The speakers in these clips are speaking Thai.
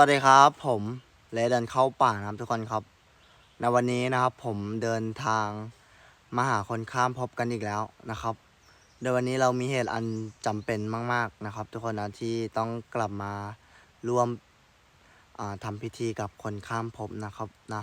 วัสดีครับ ผมเลเดินเข้าป่านะครับทุกคนครับ ในวันนี้นะครับผมเดินทางมาหาคนข้ามพบกันอีกแล้วนะครับโดยวันนี้เรามีเหตุอันจำเป็นมาก ๆนะครับ ทุกคนนะที่ต้องกลับมาร่วมอ่าทำพิธีกับคนข้ามภพนะครับนะ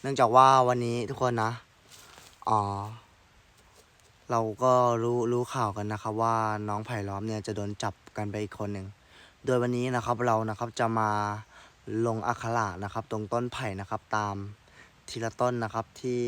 เนื่องจากว่าวันนี้ทุกคนนะอ่าเราก็รู้รู้ข่าวกันนะครับว่าน้องไผ่ล้อมเนี่ยจะโดนจับกันไปอีกคนหนึ่ง โดยวันนี้นะครับเรานะครับจะมาลงอักขระนะครับ ตรงต้นไผ่นะครับตามทีละต้นนะครับที่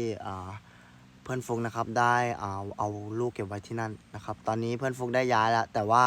เพื่อนฟุกนะครับได้เอาเอาลูกเก็บไว้ที่นั่นนะครับ ตอนนี้เพื่อนฟุกได้ย้ายแล้ว แต่ว่า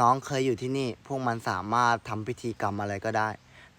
น้องเคยอยู่ที่นี่ พวกมันสามารถทำพิธีกรรมอะไรก็ได้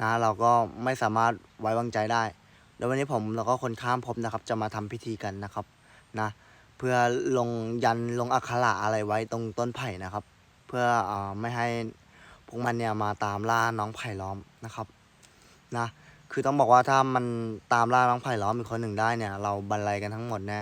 นะเราก็ไม่สามารถไว้วางใจได้เดี๋ยววันนี้ผมแล้วก็คนข้ามภพนะครับ จะมาทำพิธีกันนะครับนะเพื่อลงยันลงอักขระอะไรไว้ตรงต้นไผ่นะครับ เพื่ออไม่ให้ พวกมันเนี่ยมาตามล่าน้องไผ่ล้อมนะครับนะ คือต้องบอกว่าถ้ามันตามล่าน้องไผ่ล้อมอีกคนหนึ่งได้เนี่ย เราบรรลัยกันทั้งหมดแน่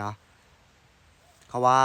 นะเพราะว่า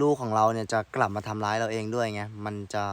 ลูกของเราเนี่ยจะกลับมาทำร้ายเราเองด้วยไงมันจะ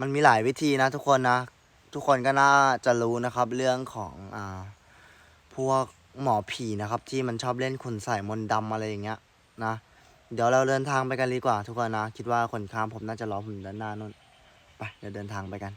มันมีหลายวิธีนะ ทุกคนนะ ทุกคนก็น่าจะรู้นะครับ เรื่องของอ่าพวกหมอผีนะครับ ที่มันชอบเล่นคุณใส่มนต์ดำอะไรอย่างเงี้ยนะ เดี๋ยวเราเดินทางไปกันดีกว่า ทุกคนนะ คิดว่าคนข้ามผมน่าจะรอผมด้านหน้านู่นไปเดี๋ยวเดินทางไปกัน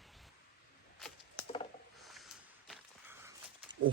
โอ้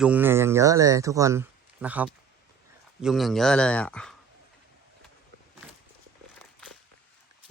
ยุงเนี่ยอย่างเยอะเลย ทุกคนนะครับ ยุงอย่างเยอะเลยอะ่ะ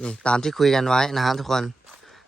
นี่ตามที่คุยกันไว้นะฮะทุกคน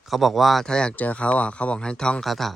เขาบอกว่าถ้าอยากเจอเขาอะเขาบอกให้ท่องคาถา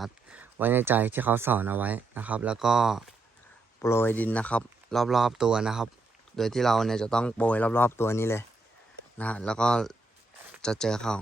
ไว้ในใจที่เขาสอนเอาไว้นะครับ แล้วก็โปรยดินนะครับ รอบๆตัวนะครับ โดยที่เราเนี่ยจะต้องโปรยรอบๆตัวนี้เลยนะฮะแล้วก็จะเจอเขา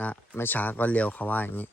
นะไม่ช้าก็เร็วเขาว่าอย่างนี้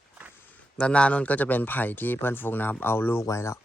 ด้านหน้านั่นก็จะเป็นไผ่ที่เพื่อนฟุกนะครับ เอาลูกไว้แล้ว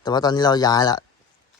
แต่ว่าตอนนี้เราย้ายละ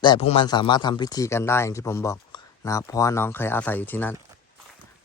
แต่พวกมันสามารถทำพิธีกันได้อย่างที่ผมบอกนะครับเพราะว่าน้องเคยอาศัยอยู่ที่นั่น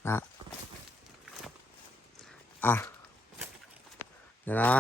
นะอะเดี๋ยวนะ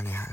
อันนี้ฮ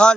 ท่าน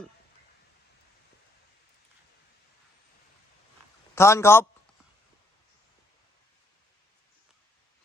ท่านครับ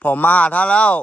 ผมมาหาท่านแล้ว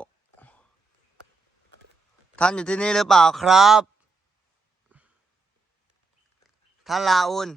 ท่านอยู่ที่นี่หรือเปล่าครับ ท่านลาอุน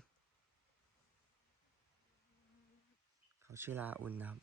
เขาชื่อลาอุนนะครับ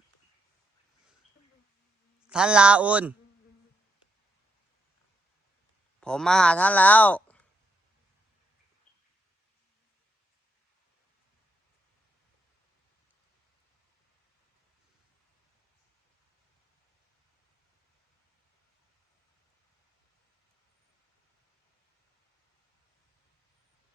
ท่านลาอุนผมมาหาท่านแล้ว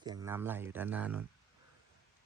เสียงน้ำไหลอยู่ด้านหน้านู้น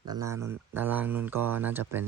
ด้านหน้านู้นด้านล่างนู้นก็น่าจะเป็น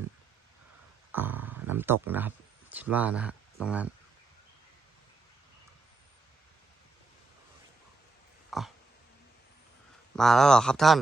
อ่าน้ำตกนะครับคิดว่านะฮะตรงนั้นเอามาแล้วเหรอครับท่าน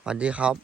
สวัสดีครับ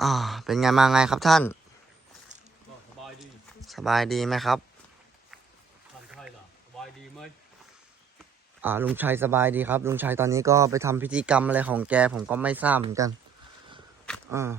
อ่า เป็นไงมาไงครับท่านก็สบายดี สบายดีไหมครับท่านใช่ล่ะสบายดีไหม อ่าลุงชัยสบายดีครับ ลุงชัยตอนนี้ก็ไปทำพิธีกรรมอะไรของแกผมก็ไม่ทราบเหมือนกันอ่า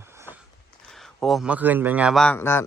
โอ้เมื่อคืนเป็นไงบ้างท่าน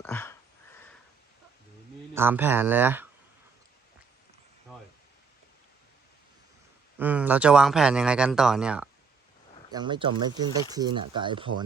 ตามแผนเลยนะอืม เราจะวางแผนยังไงกันต่อเนี่ย ยังไม่จบไม่สิ้นสักทีเนี่ยกับไอ้ผล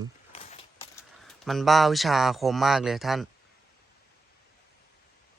มันบ้าวิชาคมมากเลยท่าน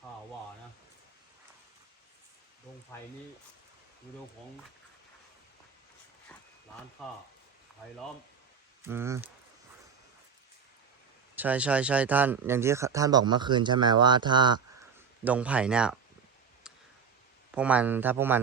ข้าวว่านะดงไผ่นี้ คือดงของร้านข้าไผ่ล้อม อืม ใช่ใช่ใช่ท่าน อย่างที่ท่านบอกเมื่อคืนใช่ไหมว่าถ้าดงไผ่เนี่ย พวกมันถ้าพวกมัน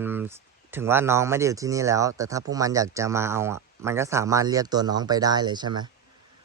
ถึงว่าน้องไม่ได้อยู่ที่นี่แล้ว แต่ถ้าพวกมันอยากจะมาเอาอะ มันก็สามารถเรียกตัวน้องไปได้เลยใช่ไหม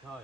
ใช่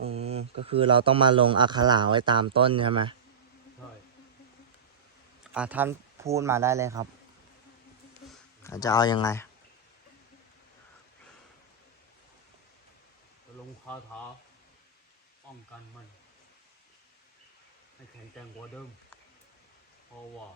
อืมก็คือเราต้องมาลงอักขระไว้ตามต้นใช่ไหมใช่ อะท่านพูดมาได้เลยครับ จะเอายังไง ลงคาถาป้องกันมัน ให้แข็งแกร่งกว่าเดิม เพราะว่า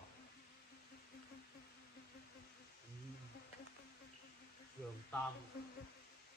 เสื่อมตาม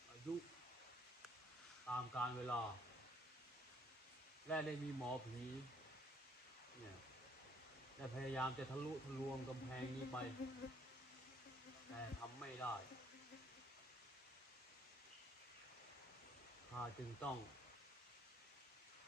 อายุ ตามการเวลา และได้มีหมอผีเนี่ยได้พยายามจะทะลุทะลวงกำแพงนี้ไป แต่ทำไม่ได้ข้าจึงต้อง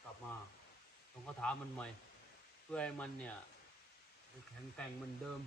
กลับมาต้องคาถามมันใหม่ เพื่อให้มันเนี่ยแข็งแกร่งเหมือนเดิม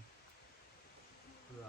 เพื่อ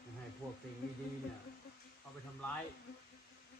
ไม่ให้พวกสิ่งไม่ดีเนี่ยเอาไปทำร้าย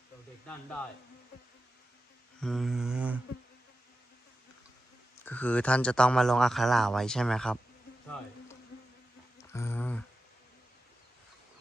เจ้าเด็กนั่นได้อืมก็คือท่านจะต้องมาลงอักขระไว้ใช่ไหมครับ ใช่ อืม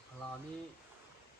คราว นี้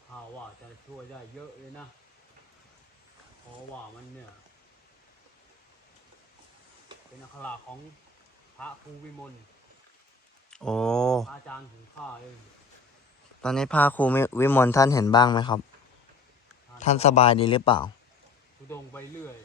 ข่าวว่าจะช่วยได้เยอะเลยนะเพราะว่ามันเนี่ย เป็นอัคราของพระครูวิมลโอ้ พระอาจารย์ของข้าเองตอนนี้พาครูวิวิมลท่านเห็นบ้างไหมครับ ท่านสบายดีหรือเปล่า ทุดงไปเรื่อย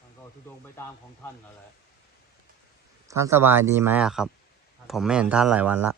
ท่านก็ทุดงไปตามของท่านนั่นแหละท่านสบายดีไหมอะครับท่านผมไม่เห็นท่านหลายวันละ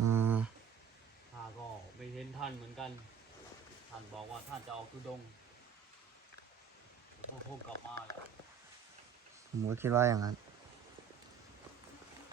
อืมข้าก็ไม่เห็นท่านเหมือนกัน ท่านบอกว่าท่านจะออกทุดงก็คงกลับมาแหละผมก็คิดว่าอย่างนั้น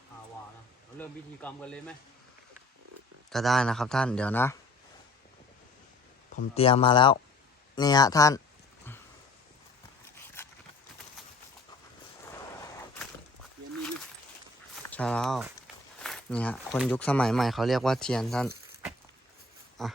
ข้าว่านะเราเริ่มพิธีกรรมกันเลยไหมก็ได้นะครับท่านเดี๋ยวนะ ผมเตรียมมาแล้ว นี่ฮะท่านเดี๋ยวนี้ใช่แล้ว นี่ฮะคนยุคสมัยใหม่เขาเรียกว่าเทียนท่านอะ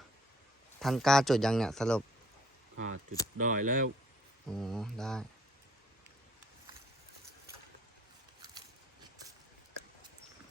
ท่านกล้าจุดยังเนี่ยสรุปข้าจุดได้แล้วอ๋อได้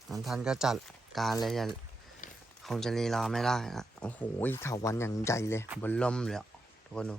งั้นท่านก็จัดการเลยอย่าคงจะลีลาไม่ได้นะโอ้โหเถาวันอย่างใหญ่เลยบนล่มเลยอะทุกคนดู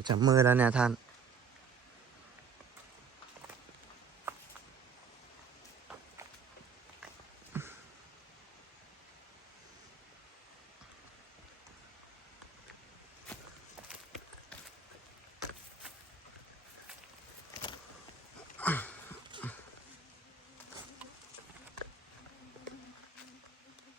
จะจับมือแล้วเนี่ยท่าน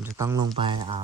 ผมจะต้องลงไปอ่า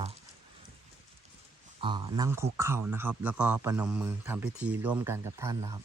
อ่านั่งคุกเข่านะครับ แล้วก็ประนมมือทำพิธีร่วมกันกับท่านนะครับ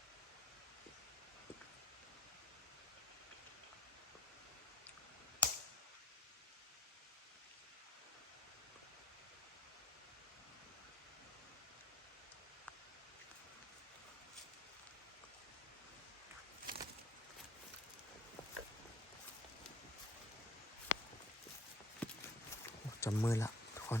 จะมืดละทุกคน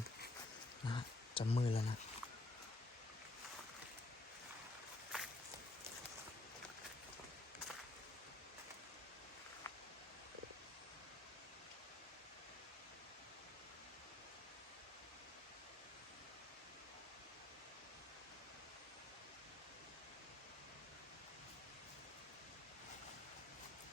นะฮะจะมืดแล้วนะ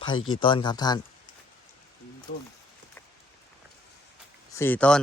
ไผ่กี่ต้นครับท่าน ถึงต้น สี่ต้น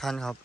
ท่านครับ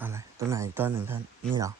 อะไรต้นไหนอีกต้นหนึ่งท่าน นี่เหรอ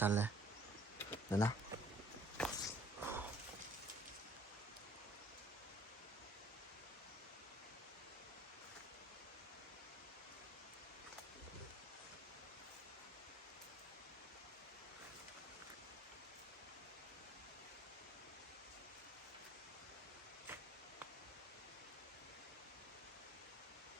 จันเลย เดี๋ยวนะ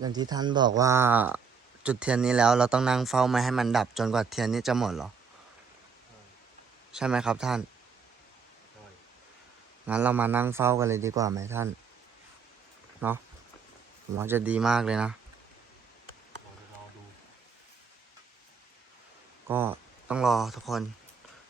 อย่างที่ท่านบอกว่าจุดเทียนนี้แล้ว เราต้องนั่งเฝ้าไม่ให้มันดับจนกว่าเทียนนี้จะหมดเหรอ ใช่ไหมครับท่าน งั้นเรามานั่งเฝ้ากันเลยดีกว่าไหมท่าน เนาะผมว่าจะดีมากเลยนะ ก็ต้องรอทุกคน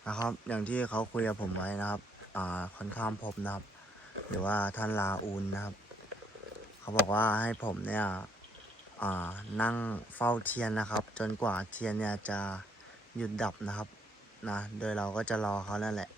นะครับ อย่างที่เขาคุยกับผมไว้นะครับ อ่าค่อนข้ามพบนะครับ หรือว่าท่านลาอูนนะครับ เขาบอกว่าให้ผมเนี่ย นั่งเฝ้าเทียนนะครับ จนกว่าเทียนเนี่ยจะหยุดดับนะครับนะโดยเราก็จะรอเขานั่นแหละ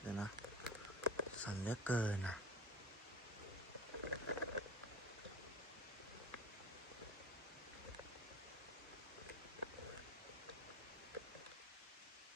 เดี๋ยวนะ สั่นเหลือเกินนะ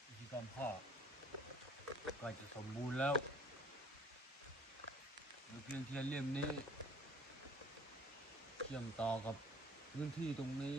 พิธีกรรมผ้าใกล้จะสมบูรณ์แล้วโดยเพียงเทียนเล่มนี้ เชื่อมต่อกับพื้นที่ตรงนี้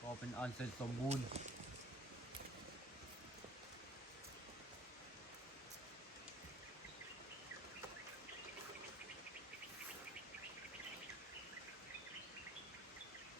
ก็เป็นอันเสร็จสมบูรณ์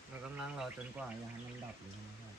เรากำลังรอจนกว่าอย่าให้มันดับอยู่นะครับ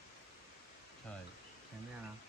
ใช่ ใช่ไหมนะอ้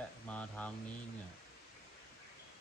ะแวะมาทางนี้เนี่ย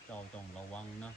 เจ้าต้องระวังนะ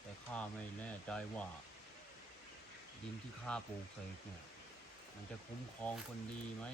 แต่ข้าไม่แน่ใจว่า ดินที่ข้าปลูกเสกเนี่ยมันจะคุ้มครองคนดีไหม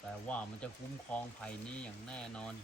แต่ว่ามันจะคุ้มครองไผ่นี้อย่างแน่นอน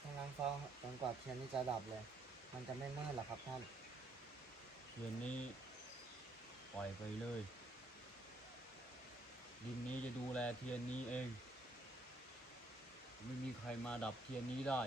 ต้องนั่งเฝ้าจนกว่าเทียนนี้จะดับเลย มันจะไม่มืดหรอครับท่านเทียนนี้ปล่อยไปเลย ดินนี้จะดูแลเทียนนี้เอง ไม่มีใครมาดับเทียนนี้ได้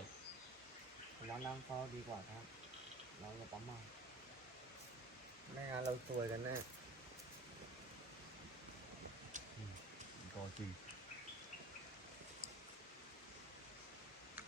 ผมว่านั่งเฝ้าดีกว่าท่านเราอย่าประมาทไม่งั้นเราซวยกันแน่ก็จริง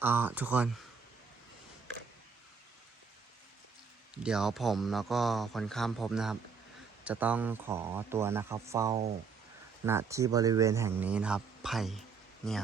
อ่าทุกคน เดี๋ยวผมแล้วก็คนข้ามภพนะครับ จะต้องขอตัวนะครับ เฝ้าณที่บริเวณแห่งนี้นะครับ ไผ่เนี่ย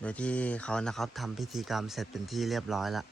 โดยที่เขานะครับทำพิธีกรรมเสร็จเป็นที่เรียบร้อยแล้ว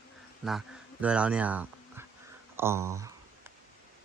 นะโดยเราเนี่ยอ๋อ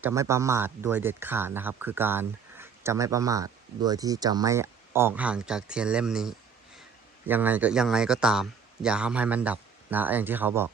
จะไม่ประมาทโดยเด็ดขาดนะครับ คือการจะไม่ประมาทโดยที่จะไม่ออกห่างจากเทียนเล่มนี้ ยังไงก็ยังไงก็ตาม อย่าห้ามให้มันดับนะ อย่างที่เขาบอก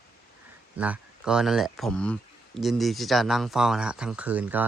นะ ก็นั่นแหละผม ยินดีที่จะนั่งเฝ้านะฮะทั้งคืนก็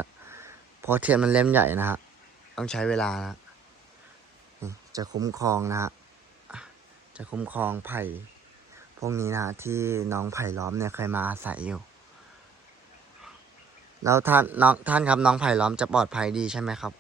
เพราะเทียนมันเล่มใหญ่นะฮะต้องใช้เวลานะนี่จะคุ้มครองนะฮะจะคุ้มครองไผ่พวกนี้นะฮะที่น้องไผ่ล้อมเนี่ยเคยมาอาศัยอยู่ แล้วท่านน้องท่านครับน้องไผ่ล้อมจะปลอดภัยดีใช่ไหมครับ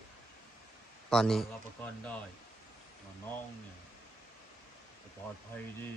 ตอนนี้รับประกันได้ว่าน้องเนี่ยจะปลอดภัยดี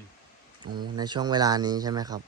ออในช่วงเวลานี้ใช่ไหมครับ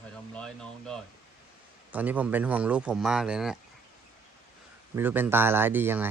ใช่ไม่มีใครทำร้ายน้องได้ ตอนนี้ผมเป็นห่วงลูกผมมากเลยนะเนี่ยไม่รู้เป็นตายร้ายดียังไง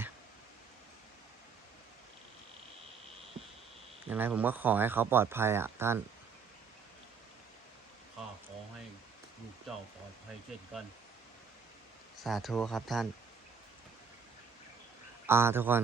ยังไงผมก็ขอให้เขาปลอดภัยอะ ท่าน ข้าขอให้ลูกเจ้าปลอดภัยเช่นกัน สาธุครับท่าน อ่าทุกคน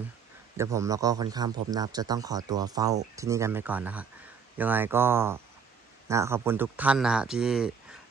เดี๋ยวผมแล้วก็คนข้ามภพนะครับ จะต้องขอตัวเฝ้าที่นี่กันไปก่อนนะครับยังไงก็นะขอบคุณทุกท่านนะฮะที่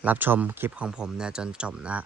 รับชมคลิปของผมเนี่ยจนจบนะฮะ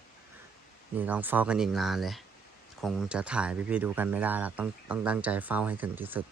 นี่ต้องเฝ้ากันอีกนานเลย คงจะถ่ายพี่ๆดูกันไม่ได้แล้วต้องต้องตั้งใจเฝ้าให้ถึงที่สุด